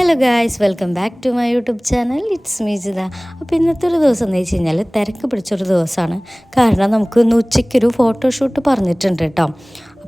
Hello guys welcome back to my YouTube channel it's Meejitha അപ്പോൾ ഇന്നത്തെ ഒരു ദിവസം എന്ന് വെച്ച് കഴിഞ്ഞാൽ തിരക്ക് പിടിച്ചൊരു ദിവസമാണ്. കാരണം നമുക്ക് ഇന്ന് ഉച്ചയ്ക്കൊരു ഫോട്ടോഷൂട്ട് പറഞ്ഞിട്ടുണ്ട് കേട്ടോ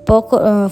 അപ്പോൾ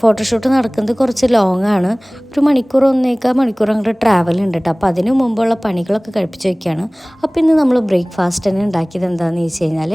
ഫോട്ടോഷൂട്ട് നടക്കുന്നത് കുറച്ച് ലോങ് ആണ്. ഒരു മണിക്കൂർ ഒന്നേക്കാൾ മണിക്കൂർ അങ്ങോട്ട് ട്രാവൽ ഉണ്ട് കേട്ടോ അപ്പോൾ അതിന് മുമ്പുള്ള പണികളൊക്കെ കഴിപ്പിച്ച് വയ്ക്കുകയാണ് അപ്പോൾ ഇന്ന് നമ്മൾ ബ്രേക്ക്ഫാസ്റ്റ് തന്നെ ഉണ്ടാക്കിയത് എന്താണെന്ന് വെച്ച് കഴിഞ്ഞാൽ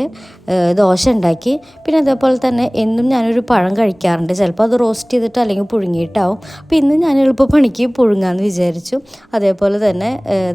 ദോശ ഉണ്ടാക്കി. പിന്നെ അതേപോലെ തന്നെ എന്നും ഞാനൊരു പഴം കഴിക്കാറുണ്ട്. ചിലപ്പോൾ അത് റോസ്റ്റ് ചെയ്തിട്ട് അല്ലെങ്കിൽ പുഴുങ്ങിയിട്ടാവും. അപ്പോൾ ഇന്ന് ഞാൻ എളുപ്പ പണിക്ക് പുഴുങ്ങാമെന്ന് വിചാരിച്ചു. അതേപോലെ തന്നെ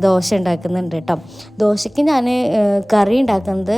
ദോശ ഉണ്ടാക്കുന്നുണ്ട് കേട്ടോ ദോശയ്ക്ക് ഞാൻ കറി ഉണ്ടാക്കുന്നത്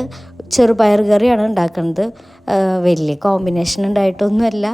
ചെറുപയർ കറിയാണ് ഉണ്ടാക്കുന്നത്. വലിയ കോമ്പിനേഷൻ ഉണ്ടായിട്ടൊന്നുമല്ല.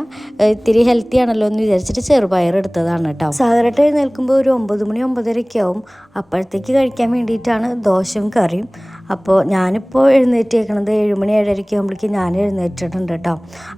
ഇത്തിരി ഹെൽത്തി ആണല്ലോ എന്ന് വിചാരിച്ചിട്ട് ചെറുപയർ എടുത്തതാണ് കേട്ടോ സാധാരണ എഴുന്നേൽക്കുമ്പോൾ ഒരു ഒമ്പത് മണി ഒമ്പതരയ്ക്കാവും. അപ്പോഴത്തേക്ക് കഴിക്കാൻ വേണ്ടിയിട്ടാണ് ദോശയും കറിയും. അപ്പോൾ ഞാനിപ്പോൾ എഴുന്നേറ്റേക്കണത് ഏഴുമണി ഏഴരയ്ക്ക് ആകുമ്പോഴേക്കും ഞാൻ എഴുന്നേറ്റിട്ടുണ്ട് കേട്ടോ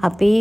അപ്പോൾ ഈ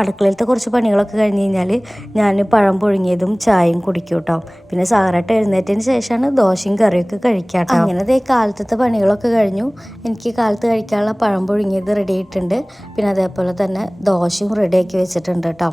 അടുക്കളയിലത്തെ കുറച്ച് പണികളൊക്കെ കഴിഞ്ഞ് കഴിഞ്ഞാൽ ഞാൻ പഴം പുഴുങ്ങിയതും ചായയും കുടിക്കും കേട്ടോ പിന്നെ സാറായിട്ട് എഴുന്നേറ്റതിന് ശേഷമാണ് ദോശയും കറിയൊക്കെ കഴിക്കാം കേട്ടോ അങ്ങനത്തെ കാലത്തത്തെ പണികളൊക്കെ കഴിഞ്ഞു. എനിക്ക് കാലത്ത് കഴിക്കാനുള്ള പഴം പുഴുങ്ങിയത് റെഡി ആയിട്ടുണ്ട്. പിന്നെ അതേപോലെ തന്നെ ദോശയും റെഡിയാക്കി വെച്ചിട്ടുണ്ട് കേട്ടോ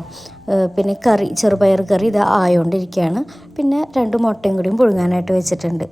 പിന്നെ കറി ചെറുപയർ കറി ഇത് ആയോണ്ടിരിക്കുകയാണ് പിന്നെ രണ്ട് മുട്ടയും കൂടിയും പുഴുങ്ങാനായിട്ട് വെച്ചിട്ടുണ്ട്.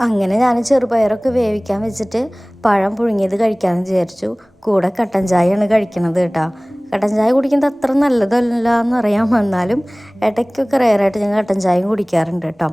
അങ്ങനെ ഞാൻ ചെറുപയറൊക്കെ വേവിക്കാൻ വെച്ചിട്ട് പഴം പുഴുങ്ങിയത് കഴിക്കാമെന്ന് വിചാരിച്ചു. കൂടെ കട്ടൻ ചായയാണ് കഴിക്കണത് കേട്ടോ. കട്ടൻ ചായ കുടിക്കുന്നത് അത്ര നല്ലതല്ല എന്നറിയാം വന്നാലും ഇടയ്ക്കൊക്കെ റയറായിട്ട് ഞാൻ കട്ടൻ ചായയും കുടിക്കാറുണ്ട് കേട്ടോ.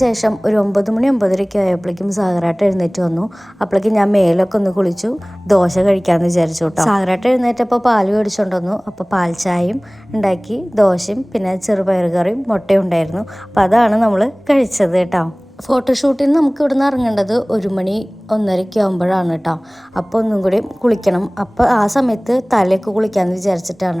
ശേഷം ഒരു ഒമ്പത് മണി ഒമ്പതരയ്ക്ക് ആയപ്പോഴേക്കും സാഗറായിട്ട് എഴുന്നേറ്റ് വന്നു. അപ്പോഴേക്കും ഞാൻ മേലൊക്കെ ഒന്ന് കുളിച്ചു ദോശ കഴിക്കാമെന്ന് വിചാരിച്ചു കേട്ടോ. സാഗറായിട്ട് എഴുന്നേറ്റപ്പോൾ പാൽ മേടിച്ചുകൊണ്ട് വന്നു. അപ്പോൾ പാൽ ചായയും ഉണ്ടാക്കി ദോശയും പിന്നെ ചെറുപയർ കറിയും മുട്ടയും ഉണ്ടായിരുന്നു. അപ്പോൾ അതാണ് നമ്മൾ കഴിച്ചത് കേട്ടോ. ഫോട്ടോഷൂട്ടിന് നമുക്ക് ഇവിടുന്ന് ഇറങ്ങേണ്ടത് ഒരു മണി ഒന്നരയ്ക്ക് ആകുമ്പോഴാണ് കേട്ടോ അപ്പോൾ ഒന്നും കൂടി കുളിക്കണം. അപ്പോൾ ആ സമയത്ത് തലയൊക്കെ കുളിക്കാമെന്ന് വിചാരിച്ചിട്ടാണ്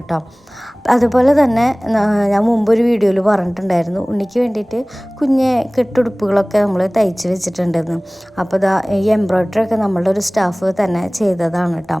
കേട്ടോ അതുപോലെ തന്നെ ഞാൻ മുമ്പ് ഒരു വീഡിയോയിൽ പറഞ്ഞിട്ടുണ്ടായിരുന്നു. ഉണ്ണിക്ക് വേണ്ടിയിട്ട് കുഞ്ഞെ കെട്ടുടുപ്പുകളൊക്കെ നമ്മൾ തയ്ച്ച് വെച്ചിട്ടുണ്ടെന്ന്. അപ്പോൾ ദാ ഈ എംബ്രോയ്ഡറി ഒക്കെ നമ്മളുടെ ഒരു സ്റ്റാഫ് തന്നെ ചെയ്തതാണ് കേട്ടോ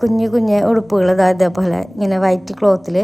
കുഞ്ഞു കുഞ്ഞ് ഉടുപ്പുകൾ ഇതാ ഇതേപോലെ ഇങ്ങനെ വൈറ്റ് ക്ലോത്തിൽ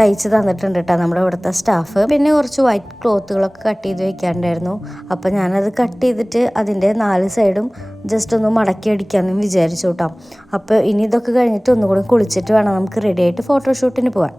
തയ്ച്ച് തന്നിട്ടുണ്ട് കേട്ടോ നമ്മുടെ ഇവിടുത്തെ സ്റ്റാഫ് പിന്നെ കുറച്ച് വൈറ്റ് ക്ലോത്തുകളൊക്കെ കട്ട് ചെയ്ത് വെക്കാണ്ടായിരുന്നു അപ്പോൾ ഞാനത് കട്ട് ചെയ്തിട്ട് അതിന്റെ നാല് സൈഡും ജസ്റ്റ് ഒന്ന് മടക്കി അടിക്കാമെന്ന് വിചാരിച്ചു കേട്ടോ അപ്പോൾ ഇനി ഇതൊക്കെ കഴിഞ്ഞിട്ട് ഒന്നുകൂടി കുളിച്ചിട്ട് വേണം നമുക്ക് റെഡി ആയിട്ട് ഫോട്ടോഷൂട്ടിന് പോകാൻ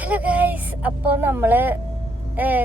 ഹലോ ഗൈസ് അപ്പോൾ നമ്മൾ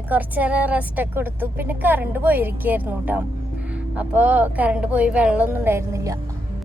കുറച്ച് നേരം റെസ്റ്റൊക്കെ കൊടുത്തു. പിന്നെ കറണ്ട് പോയിരിക്കുകയായിരുന്നു കേട്ടോ അപ്പോൾ കറണ്ട് പോയി വെള്ളമൊന്നും ഉണ്ടായിരുന്നില്ല.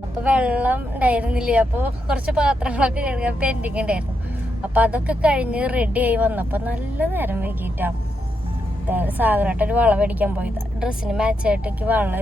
അപ്പോൾ വെള്ളം ഉണ്ടായിരുന്നില്ല? അപ്പോൾ കുറച്ച് പാത്രങ്ങളൊക്കെ കഴുകാൻ പെൻഡിങ് ഉണ്ടായിരുന്നു. അപ്പോൾ അതൊക്കെ കഴിഞ്ഞ് റെഡി ആയി വന്നപ്പോൾ നല്ല നേരം വൈകിട്ടാണ് സാഗറായിട്ടൊരു വള മേടിക്കാൻ പോയതാ. ഡ്രസ്സിന് മാച്ചായിട്ടേക്ക് വള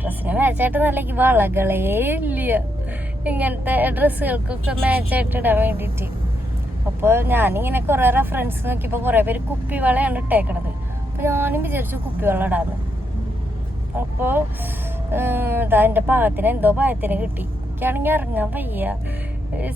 ഡ്രസ്സിന് മാച്ചായിട്ട് നല്ല വളകളേ ഇല്ല. ഇങ്ങനത്തെ ഡ്രസ്സുകൾക്കൊക്കെ മാച്ചായിട്ട് ഇടാൻ വേണ്ടിയിട്ട്. അപ്പോൾ ഞാനിങ്ങനെ കുറേ റെഫറൻസ് നോക്കിയപ്പോൾ കുറേ പേര് കുപ്പി വളയാണ് ഇട്ടേക്കണത്. അപ്പോൾ ഞാനും വിചാരിച്ചു കുപ്പി വെള്ളം ഇടാന്ന് അപ്പോൾ ഇതാ പാകത്തിന് എന്തോ പാകത്തിന് കിട്ടി. എനിക്കാണെങ്കിൽ ഇറങ്ങാൻ വയ്യ.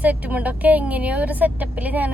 സെറ്റ് മുണ്ടൊക്കെ എങ്ങനെയോ ഒരു സെറ്റപ്പിൽ ഞാൻ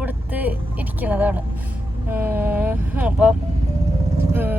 ഉടുത്ത് ഇരിക്കുന്നതാണ്. അപ്പോൾ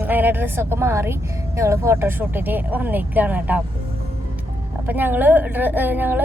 അങ്ങനെ ഡ്രസ്സൊക്കെ മാറി ഞങ്ങൾ ഫോട്ടോഷൂട്ടിന് വന്നേക്കാണ് കേട്ടോ. അപ്പം ഞങ്ങൾ ഞങ്ങൾ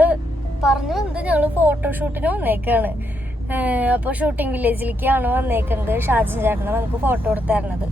പറഞ്ഞു എന്ത്? ഞങ്ങൾ ഫോട്ടോഷൂട്ടിന് വന്നേക്കാണ്. അപ്പോൾ ഷൂട്ടിംഗ് വില്ലേജിലേക്കാണ് വന്നേക്കുന്നത് ഷാജിൻ ചേട്ടനാണ് നമുക്ക് ഫോട്ടോ എടുത്ത്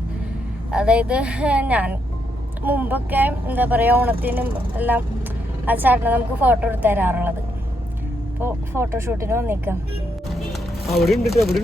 അതായത് ഞാൻ മുമ്പൊക്കെ എന്താ പറയുക ഓണത്തിനും എല്ലാം ആ ചേട്ടനെ നമുക്ക് ഫോട്ടോ എടുത്ത് തരാറുള്ളത് അപ്പോൾ ഫോട്ടോഷൂട്ടിന് വന്നേക്കാം അവിടെ അവിടെ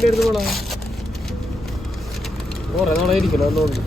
കൊറേ നാളെ ഇരിക്കണം തോന്നുന്നു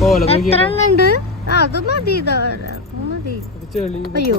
പോലെ എത്ര ഉണ്ട് അത് മതി മതി. അയ്യോ.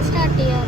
സ്റ്റാർട്ട് ദുബായത്തിന്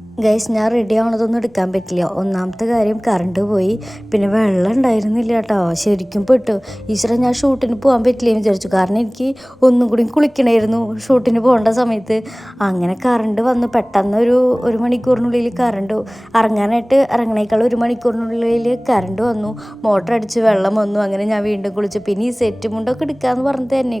ഗൈസ് ഞാൻ റെഡി ആവണതൊന്നും എടുക്കാൻ പറ്റില്ല. ഒന്നാമത്തെ കാര്യം കറണ്ട് പോയി. പിന്നെ വെള്ളം ഉണ്ടായിരുന്നില്ല കേട്ടോ. ശരിക്കും പെട്ടു. ഈശ്വര ഞാൻ ഷൂട്ടിന് പോകാൻ പറ്റില്ല എന്ന് വിചാരിച്ചു. കാരണം എനിക്ക് ഒന്നും കൂടി കുളിക്കണമായിരുന്നു ഷൂട്ടിന് പോകേണ്ട സമയത്ത്. അങ്ങനെ കറണ്ട് വന്ന്. പെട്ടെന്ന് ഒരു ഒരു മണിക്കൂറിനുള്ളിൽ കറണ്ട് ഇറങ്ങാനായിട്ട് ഇറങ്ങണേക്കാൾ ഒരു മണിക്കൂറിനുള്ളിൽ കറണ്ട് വന്നു. മോട്ടർ അടിച്ച് വെള്ളം വന്നു. അങ്ങനെ ഞാൻ വീണ്ടും കുളിച്ചു. പിന്നെ ഈ സെറ്റ് മുണ്ടൊക്കെ എടുക്കാമെന്ന് പറഞ്ഞത് എന്നെ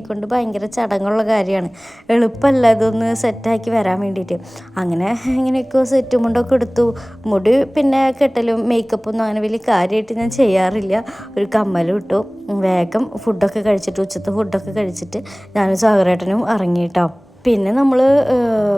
കൊണ്ട് ഭയങ്കര ചടങ്ങുള്ള കാര്യമാണ്. എളുപ്പമല്ല ഇതൊന്ന് സെറ്റാക്കി വരാൻ വേണ്ടിയിട്ട്. അങ്ങനെ എങ്ങനെയൊക്കെയോ സെറ്റ് സെറ്റ് മുണ്ടൊക്കെ എടുത്തു. മുടി പിന്നെ കെട്ടലും മേക്കപ്പൊന്നും അങ്ങനെ വലിയ കാര്യമായിട്ട് ഞാൻ ചെയ്യാറില്ല. ഒരു കമ്മലും ഇട്ടു. വേഗം ഫുഡൊക്കെ കഴിച്ചിട്ട് ഉച്ചത്തെ ഫുഡൊക്കെ കഴിച്ചിട്ട് ഞാനും സാഗരേട്ടനും ഇറങ്ങിയിട്ടോ. പിന്നെ നമ്മൾ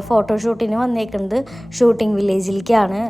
ഫോട്ടോഷൂട്ടിന് വന്നേക്കുന്നത് ഷൂട്ടിംഗ് വില്ലേജിലേക്കാണ്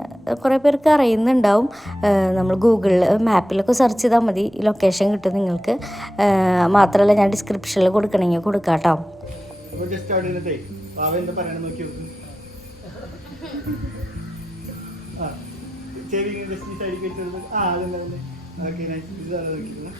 കുറേ പേർക്ക് അറിയുന്നുണ്ടാവും. നമ്മൾ ഗൂഗിളിൽ മാപ്പിലൊക്കെ സെർച്ച് ചെയ്താൽ മതി. ലൊക്കേഷൻ കിട്ടും നിങ്ങൾക്ക്. മാത്രമല്ല ഞാൻ ഡിസ്ക്രിപ്ഷനിൽ കൊടുക്കണമെങ്കിൽ കൊടുക്കാം കേട്ടോ. ആ ചെവി ജസ്റ്റ് ആ അതന്നെ ഓക്കെ നൈസ് ഇത് അത് നോക്കിയിരുന്ന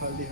ഹൽദി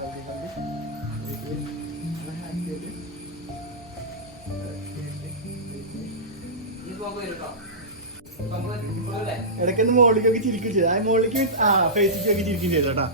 ഇടയ്ക്കൊന്ന് മുകളിലേക്കൊക്കെ ചിരിക്കും ചെയ്തു. ആ മുകളിലേക്ക് ആ ഫേസിലേക്കൊക്കെ ചിരിക്കും ചെയ്തു കേട്ടോ.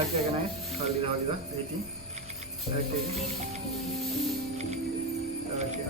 Okay nice haldi haldi waiting okay okay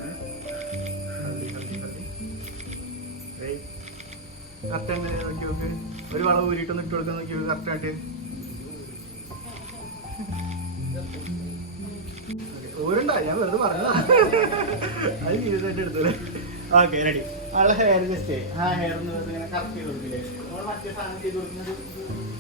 correct എങ്ങനെ നോക്കി നോക്ക്. ഒരു വളവ് ഊരിയിട്ടൊന്ന് ഇട്ട് കൊടുക്കാൻ നോക്കി കറക്റ്റ് ആയിട്ട് ഊരുണ്ടാ ഞാൻ വെറുതെ പറഞ്ഞതാ. അത് ജീവിതമായിട്ട് എടുത്തല്ലേ ഓക്കെ റെഡി ആളെ ഹെയർ ജസ്റ്റ് ആ ഹെയർ എന്ന് വെറുതെ ഇങ്ങനെ കറക്റ്റ് ചെയ്ത് കൊടുക്കില്ലേ നമ്മൾ മറ്റേ സാധനം ചെയ്ത് കൊടുക്കുന്നത്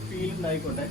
ഫീൽ ഉണ്ടായിക്കോട്ടെ.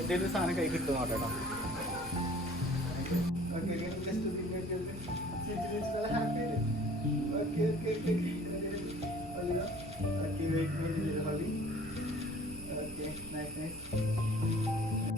എന്തെങ്കിലും സാധനം കൈ കിട്ടും. കേട്ടോ okay just okay okay okay Wait. Okay, nice, nice.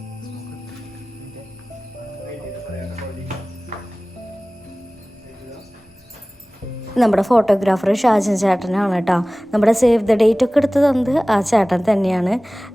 നമ്മുടെ ഫോട്ടോഗ്രാഫർ ഷാജൻ ചേട്ടനാണ് കേട്ടോ. നമ്മുടെ സേവ് ദ ഡേറ്റ് ഒക്കെ എടുത്ത് തന്നത് ആ ചേട്ടൻ തന്നെയാണ്.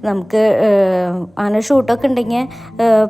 നമുക്ക് അങ്ങനെ ഷൂട്ടൊക്കെ ഉണ്ടെങ്കിൽ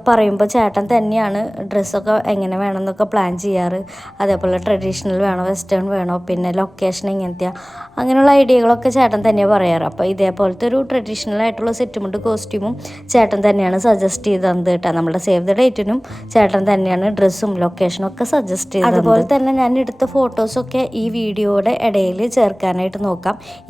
പറയുമ്പോൾ ചേട്ടൻ തന്നെയാണ് ഡ്രസ്സൊക്കെ എങ്ങനെ വേണം എന്നൊക്കെ പ്ലാൻ ചെയ്യാറ്. അതേപോലെ ട്രഡീഷണൽ വേണോ വെസ്റ്റേൺ വേണോ പിന്നെ ലൊക്കേഷൻ എങ്ങനത്തെയാ അങ്ങനെയുള്ള ഐഡിയകളൊക്കെ ചേട്ടൻ തന്നെയാണ് പറയാറ്. അപ്പോൾ ഇതേപോലത്തെ ഒരു ട്രഡീഷണൽ ആയിട്ടുള്ള സെറ്റുമുണ്ട് കോസ്റ്റ്യൂമും ചേട്ടൻ തന്നെയാണ് സജസ്റ്റ് ചെയ്ത് തന്നത് കേട്ടോ. നമ്മുടെ സേവ് ദ ഡേറ്റിനും ചേട്ടൻ തന്നെയാണ് ഡ്രസ്സും ലൊക്കേഷനും ഒക്കെ സജസ്റ്റ് ചെയ്തത് അതുപോലെ തന്നെ ഞാൻ എടുത്ത ഫോട്ടോസൊക്കെ ഈ വീഡിയോയുടെ ഇടയിൽ ചേർക്കാനായിട്ട് നോക്കാം.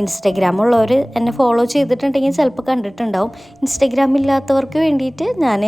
ഇൻസ്റ്റഗ്രാം ഉള്ളവർ എന്നെ ഫോളോ ചെയ്തിട്ടുണ്ടെങ്കിൽ ചിലപ്പോൾ കണ്ടിട്ടുണ്ടാവും. ഇൻസ്റ്റഗ്രാം ഇല്ലാത്തവർക്ക് വേണ്ടിയിട്ട് ഞാൻ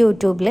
യൂട്യൂബിൽ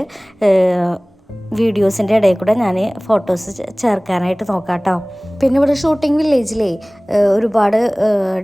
വീഡിയോസിന്റെ ഇടയിൽ കൂടെ ഞാൻ ഫോട്ടോസ് ചേർക്കാനായിട്ട് നോക്കാം കേട്ടോ പിന്നെ ഇവിടെ ഷൂട്ടിംഗ് വില്ലേജിലേ ഒരുപാട്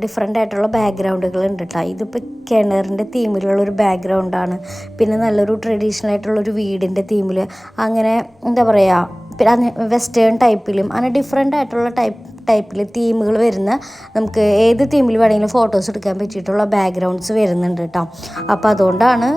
ഡിഫറെന്റ് ആയിട്ടുള്ള ബാക്ക്ഗ്രൗണ്ടുകൾ ഉണ്ട് കേട്ടോ ഇതിപ്പോൾ കിണറിന്റെ തീമിലുള്ള ഒരു ബാക്ക്ഗ്രൗണ്ടാണ് പിന്നെ നല്ലൊരു ട്രഡീഷണൽ ആയിട്ടുള്ള ഒരു വീടിന്റെ തീമിൽ അങ്ങനെ എന്താ പറയുക പിന്നെ വെസ്റ്റേൺ ടൈപ്പിലും അങ്ങനെ ഡിഫറെന്റ് ആയിട്ടുള്ള ടൈപ്പ് ടൈപ്പിൽ തീമുകൾ വരുന്ന നമുക്ക് ഏത് തീമിൽ വേണമെങ്കിലും ഫോട്ടോസ് എടുക്കാൻ പറ്റിയിട്ടുള്ള ബാക്ക്ഗ്രൗണ്ട്സ് വരുന്നുണ്ട് കേട്ടോ അപ്പോൾ അതുകൊണ്ടാണ്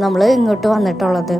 നമ്മൾ ഇങ്ങോട്ട് വന്നിട്ടുള്ളത്.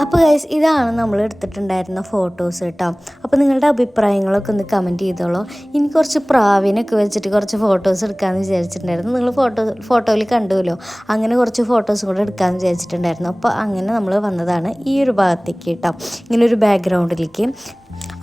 അപ്പോൾ ഗൈസ് ഇതാണ് നമ്മൾ എടുത്തിട്ടുണ്ടായിരുന്ന ഫോട്ടോസ് കേട്ടോ അപ്പോൾ നിങ്ങളുടെ അഭിപ്രായങ്ങളൊക്കെ ഒന്ന് കമന്റ് ചെയ്തോളൂ. ഇനി കുറച്ച് പ്രാവിനൊക്കെ വെച്ചിട്ട് കുറച്ച് ഫോട്ടോസ് എടുക്കാമെന്ന് വിചാരിച്ചിട്ടുണ്ടായിരുന്നു. നിങ്ങൾ ഫോട്ടോ ഫോട്ടോയിൽ കണ്ടുവല്ലോ അങ്ങനെ കുറച്ച് ഫോട്ടോസ് കൂടെ എടുക്കാമെന്ന് വിചാരിച്ചിട്ടുണ്ടായിരുന്നു. അപ്പോൾ അങ്ങനെ നമ്മൾ വന്നതാണ് ഈ ഒരു ഭാഗത്തേക്ക് കേട്ടോ ഇങ്ങനെ ഒരു ബാക്ക്ഗ്രൗണ്ടിലേക്ക്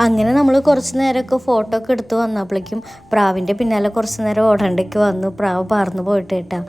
അങ്ങനെ നമ്മൾ കുറച്ച് നേരമൊക്കെ ഫോട്ടോ ഒക്കെ എടുത്ത് വന്നപ്പോഴേക്കും പ്രാവിന്റെ പിന്നാലെ കുറച്ച് നേരം ഓടണ്ടേക്ക് വന്നു. പ്രാവ് പറന്നു പോയിട്ട് കേട്ടോ.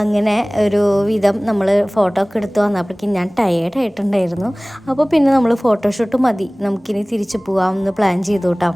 അങ്ങനെ ഒരു വിധം നമ്മൾ ഫോട്ടോ ഒക്കെ എടുത്ത് വന്നപ്പോഴേക്കും ഞാൻ ടയേർഡ് ആയിട്ടുണ്ടായിരുന്നു. അപ്പോൾ പിന്നെ നമ്മൾ ഫോട്ടോഷൂട്ട് മതി. നമുക്കിനി തിരിച്ചു പോകാമെന്ന് പ്ലാൻ ചെയ്തു കേട്ടോ.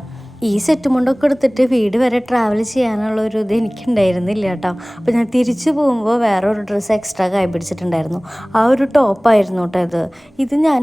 ഈ സെറ്റ് മുണ്ടൊക്കെ എടുത്തിട്ട് വീട് വരെ ട്രാവൽ ചെയ്യാനുള്ള ഒരു ഇത് എനിക്കുണ്ടായിരുന്നില്ല കേട്ടോ. അപ്പോൾ ഞാൻ തിരിച്ചു പോകുമ്പോൾ വേറെ ഒരു ഡ്രസ്സ് എക്സ്ട്രാ കൈ പിടിച്ചിട്ടുണ്ടായിരുന്നു. ആ ഒരു ടോപ്പായിരുന്നു കേട്ടോ ഇത്. ഇത് ഞാൻ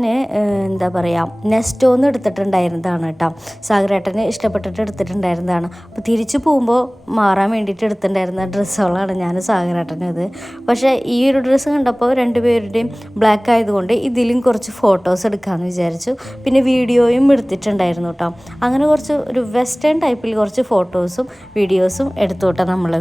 എന്താ പറയുക നെസ്റ്റോന്ന് എടുത്തിട്ടുണ്ടായിരുന്നതാണ് കേട്ടോ. സാഗരേട്ടന് ഇഷ്ടപ്പെട്ടിട്ട് എടുത്തിട്ടുണ്ടായിരുന്നതാണ്. അപ്പോൾ തിരിച്ചു പോകുമ്പോൾ മാറാൻ വേണ്ടിയിട്ട് എടുത്തിട്ടുണ്ടായിരുന്ന ഡ്രസ്സുകളാണ് ഞാൻ സാഗരേട്ടന് ഇത്. പക്ഷേ ഈ ഒരു ഡ്രസ്സ് കണ്ടപ്പോൾ രണ്ടുപേരുടെയും ബ്ലാക്ക് ആയതുകൊണ്ട് ഇതിലും കുറച്ച് ഫോട്ടോസ് എടുക്കാമെന്ന് വിചാരിച്ചു. പിന്നെ വീഡിയോയും എടുത്തിട്ടുണ്ടായിരുന്നു കേട്ടോ. അങ്ങനെ കുറച്ച് ഒരു വെസ്റ്റേൺ ടൈപ്പിൽ കുറച്ച് ഫോട്ടോസും വീഡിയോസും എടുത്തു നമ്മൾ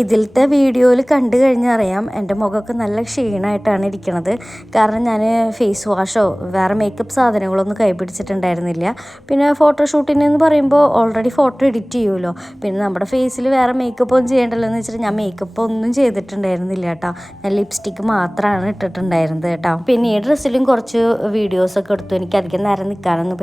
ഇതിലത്തെ വീഡിയോയിൽ കണ്ടു കഴിഞ്ഞാൽ അറിയാം എന്റെ മുഖമൊക്കെ നല്ല ക്ഷീണമായിട്ടാണ് ഇരിക്കുന്നത് കാരണം ഞാൻ ഫേസ് വാഷോ വേറെ മേക്കപ്പ് സാധനങ്ങളൊന്നും കൈപിടിച്ചിട്ടുണ്ടായിരുന്നില്ല. പിന്നെ ഫോട്ടോഷൂട്ടിന് എന്ന് പറയുമ്പോൾ ഓൾറെഡി ഫോട്ടോ എഡിറ്റ് ചെയ്യുമല്ലോ. പിന്നെ നമ്മുടെ ഫേസിൽ വേറെ മേക്കപ്പ് ഒന്നും ചെയ്യേണ്ടല്ലോ എന്ന് വെച്ചിട്ട് ഞാൻ മേക്കപ്പ് ഒന്നും ചെയ്തിട്ടുണ്ടായിരുന്നില്ല കേട്ടോ. ഞാൻ ലിപ്സ്റ്റിക്ക് മാത്രമാണ് ഇട്ടിട്ടുണ്ടായിരുന്നത് കേട്ടോ. പിന്നെ ഈ ഡ്രസ്സിലും കുറച്ച് വീഡിയോസൊക്കെ എടുത്തു. എനിക്ക് അധികം നേരം നിൽക്കാനൊന്നും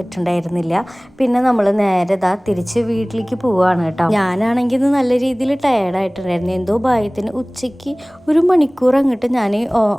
പറ്റുണ്ടായിരുന്നില്ല പിന്നെ നമ്മൾ നേരെ ഇതാ തിരിച്ച് വീട്ടിലേക്ക് പോവുകയാണ് കേട്ടോ. ഞാനാണെങ്കിൽ നല്ല രീതിയിൽ ടയേർഡായിട്ടുണ്ടായിരുന്നു എന്തോ ഭയത്തിന് ഉച്ചയ്ക്ക് ഒരു മണിക്കൂർ അങ്ങോട്ട് ഞാൻ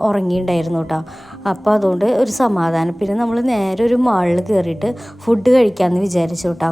ഉറങ്ങിയിട്ടുണ്ടായിരുന്നു കേട്ടോ അപ്പോൾ അതുകൊണ്ട് ഒരു സമാധാനം. പിന്നെ നമ്മൾ നേരെ ഒരു മാളിൽ കയറിയിട്ട് ഫുഡ് കഴിക്കാമെന്ന് വിചാരിച്ചു കേട്ടോ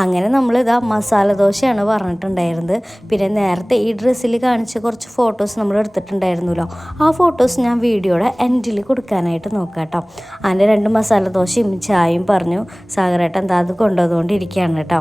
അങ്ങനെ നമ്മൾ ഇതാ മസാല ദോശയാണ് പറഞ്ഞിട്ടുണ്ടായിരുന്നത്. പിന്നെ നേരത്തെ ഈ ഡ്രസ്സിൽ കാണിച്ച കുറച്ച് ഫോട്ടോസ് നമ്മൾ എടുത്തിട്ടുണ്ടായിരുന്നല്ലോ. ആ ഫോട്ടോസ് ഞാൻ വീഡിയോയുടെ എൻഡിൽ കൊടുക്കാനായിട്ട് നോക്കാം കേട്ടോ അതിന്റെ രണ്ട് മസാല ദോശയും ചായയും പറഞ്ഞു. സാഗരേട്ടൻ എന്താ അത് കൊണ്ടുവന്നുകൊണ്ടിരിക്കുകയാണ് കേട്ടോ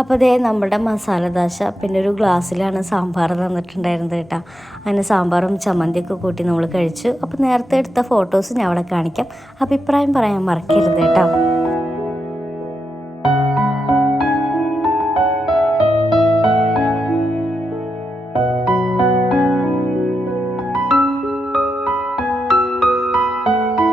അപ്പോൾ ദേ നമ്മുടെ മസാല ദാശ പിന്നെ ഒരു ഗ്ലാസ്സിലാണ് സാമ്പാർ തന്നിട്ടുണ്ടായിരുന്നത് കേട്ടോ. അങ്ങനെ സാമ്പാറും ചമ്മന്തിയൊക്കെ കൂട്ടി നമ്മൾ കഴിച്ചു. അപ്പോൾ നേരത്തെ എടുത്ത ഫോട്ടോസ് ഞാൻ അവിടെ കാണിക്കാം. അഭിപ്രായം പറയാൻ മറക്കരുത് കേട്ടോ.